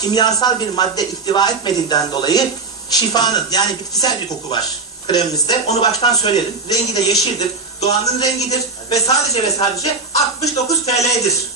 kimyasal bir madde ihtiva etmediğinden dolayı şifanın yani bitkisel bir koku var kremimizde. Onu baştan söyleyelim. Rengi de yeşildir. Doğanın rengidir ve sadece ve sadece 69 TL'dir.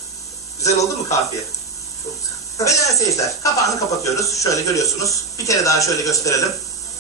Güzel oldu mu kafiye? Çok güzel. Değerli seyirciler, kapağını kapatıyoruz. Şöyle görüyorsunuz. Bir kere daha şöyle gösterelim.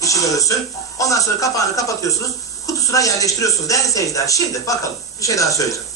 İçi görülsün. Ondan sonra kapağını kapatıyorsunuz. Kutusuna yerleştiriyorsunuz. Değerli seyirciler, şimdi bakalım. Bir şey daha söyleyeceğim.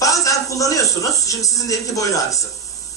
Bazen kullanıyorsunuz. Şimdi sizin diyelim ki boyun ağrısı.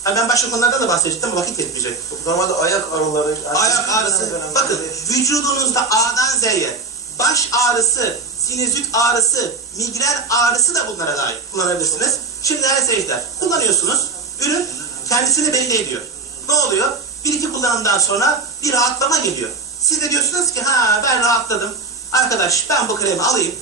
Ha ben başka konulardan da bahsedecektim ama vakit yetmeyecek. Normalde ayak ağrıları. Ayak ağrısı. Bakın dönemde- vücudunuzda A'dan Z'ye baş ağrısı, sinüzit ağrısı, migren ağrısı da bunlara layık kullanabilirsiniz. Şimdi değerli seyirciler kullanıyorsunuz. Ürün kendisini belli ediyor. Ne oluyor? Bir iki kullanımdan sonra bir rahatlama geliyor. Siz de diyorsunuz ki ha ben rahatladım. Arkadaş ben bu kremi alayım,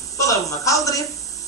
dolabıma kaldırayım.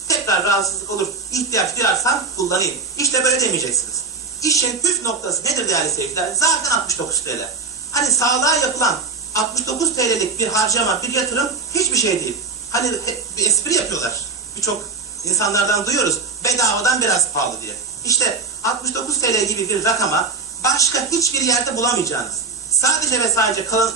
Tekrar rahatsızlık olur, ihtiyaç duyarsam kullanayım. İşte böyle demeyeceksiniz. İşin püf noktası nedir değerli seyirciler? Zaten 69 TL. Hani sağlığa yapılan 69 TL'lik bir harcama, bir yatırım hiçbir şey değil. Hani bir espri yapıyorlar. Birçok insanlardan duyuyoruz. Bedavadan biraz pahalı diye. İşte 69 TL gibi bir rakama başka hiçbir yerde bulamayacağınız. Sadece ve sadece kan-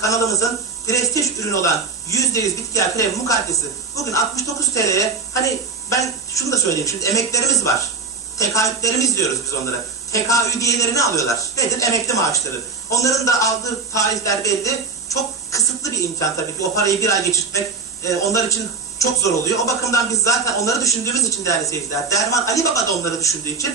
kanalımızın prestij ürünü olan %100 bitki yağı kremi mukaddesi bugün 69 TL'ye hani ben şunu da söyleyeyim şimdi emeklerimiz var. Tekaütlerimiz diyoruz biz onlara. TKÜ diyelerini alıyorlar. Nedir? Emekli maaşları. Onların da aldığı tarihler belli. Çok kısıtlı bir imkan tabii ki. O parayı bir ay geçirtmek e, onlar için çok zor oluyor. O bakımdan biz zaten onları düşündüğümüz için değerli seyirciler, Derman Ali Baba da onları düşündüğü için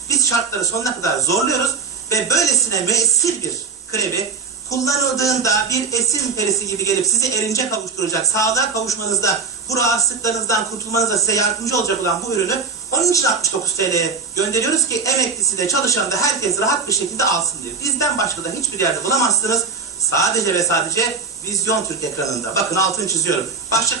biz şartları sonuna kadar zorluyoruz ve böylesine müessir bir kremi kullanıldığında bir esin perisi gibi gelip sizi erince kavuşturacak, sağlığa kavuşmanızda, bu rahatsızlıklarınızdan kurtulmanıza size yardımcı olacak olan bu ürünü onun için 69 TL'ye gönderiyoruz ki emeklisi de çalışanı da herkes rahat bir şekilde alsın diye. Bizden başka da hiçbir yerde bulamazsınız. Sadece ve sadece Vizyon Türk ekranında. Bakın altını çiziyorum. Başka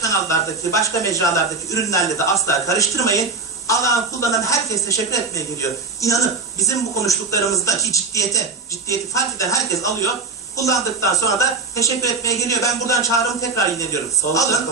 kanallardaki, başka mecralardaki ürünlerle de asla karıştırmayın. Alan, kullanan herkes teşekkür etmeye geliyor. İnanın bizim bu konuştuklarımızdaki ciddiyete, ciddiyeti fark eden herkes alıyor. Kullandıktan sonra da teşekkür etmeye geliyor. Ben buradan çağrımı tekrar yineliyorum. Sağlık Alın.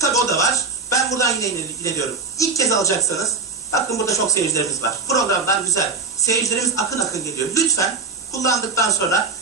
Tabii o da var. Ben buradan yine diyorum. İlk kez alacaksanız, bakın burada çok seyircilerimiz var. Programlar güzel. Seyircilerimiz akın akın geliyor. Lütfen kullandıktan sonra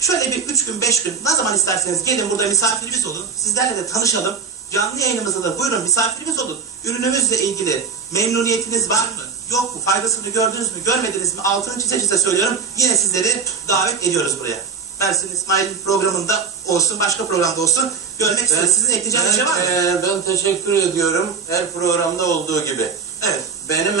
şöyle bir üç gün, beş gün, ne zaman isterseniz gelin burada misafirimiz olun. Sizlerle de tanışalım. Canlı yayınımızda da buyurun misafirimiz olun. Ürünümüzle ilgili memnuniyetiniz var mı? Yok mu? Faydasını gördünüz mü? Görmediniz mi? Altını çize çize söylüyorum. Yine sizleri davet ediyoruz buraya. Mersin İsmail programında olsun, başka programda olsun. Görmek isteriz. Sizin ekleyeceğiniz bir şey var mı? e, ben teşekkür ediyorum. Her programda olduğu gibi. Evet. Benim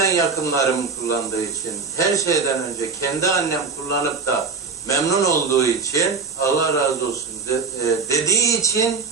en yakınlarım kullandığı için, her şeyden önce kendi annem kullanıp da memnun olduğu için, Allah razı olsun de- e, dediği için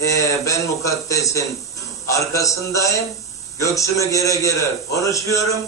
e, ben mukaddesin arkasındayım. Göksümü gere gere konuşuyorum.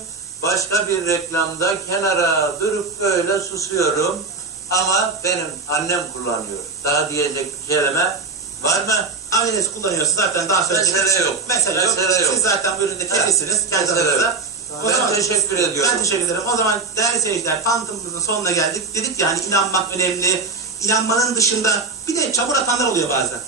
Başka bir reklamda kenara durup böyle susuyorum. Ama benim annem kullanıyor. Daha diyecek bir kelime var mı? Anneniz kullanıyorsa zaten daha söyleyecek Mesele yok. Mesele yok. Mesele yok. Siz zaten bu üründe kendisiniz. Evet. Kendi Mesele aranızda. yok. O Ben zaman- teşekkür ediyorum. Ben teşekkür ederim. O zaman değerli seyirciler tanıtımımızın sonuna geldik. Dedik yani inanmak önemli. İnanmanın dışında bir de çamur atanlar oluyor bazen.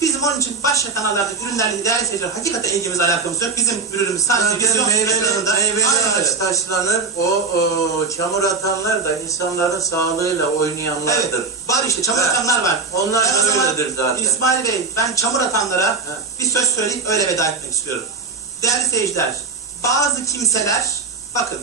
Bizim onun için başka kanallarda ürünlerle değerli seyirciler hakikaten ilgimiz alakamız yok. Bizim ürünümüz sadece meyveli Aynen öyle. ağaç taşlanır. O, o çamur atanlar da insanların sağlığıyla Evet. oynayanlardır. Var işte çamur Evet. atanlar var. Onlar Ben da öyledir zaten. İsmail Bey ben çamur atanlara Evet. bir söz söyleyip öyle veda etmek istiyorum. Değerli seyirciler bazı kimseler bakın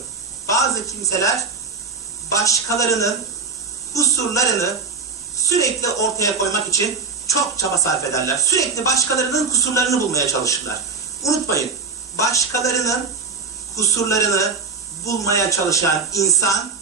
bazı kimseler başkalarının kusurlarını sürekli ortaya koymak için çok çaba sarf ederler. Sürekli başkalarının kusurlarını bulmaya çalışırlar. Unutmayın başkalarının kusurlarını bulmaya çalışan insan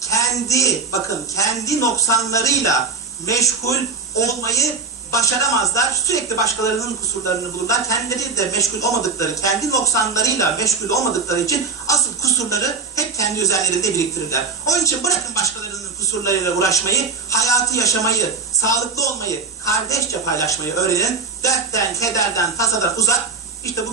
kendi bakın kendi noksanlarıyla meşgul olmayı başaramazlar. Sürekli başkalarının kusurlarını bulurlar. Kendileri de meşgul olmadıkları, kendi noksanlarıyla meşgul olmadıkları için asıl kusurları hep kendi üzerlerinde biriktirirler. Onun için bırakın başkalarının kusurlarıyla uğraşmayı, hayatı yaşamayı, sağlıklı olmayı, kardeşçe paylaşmayı öğrenin. Dertten, kederden, tasadan uzak. İşte bu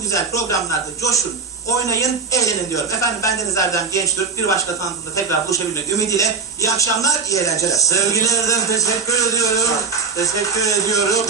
güzel programlarda coşun, oynayın, eğlenin diyorum. Efendim ben Deniz Erdem Gençtürk. Bir başka tanıtımda tekrar buluşabilmek ümidiyle. İyi akşamlar, iyi eğlenceler. Sevgilerden teşekkür ediyorum. Teşekkür ediyorum.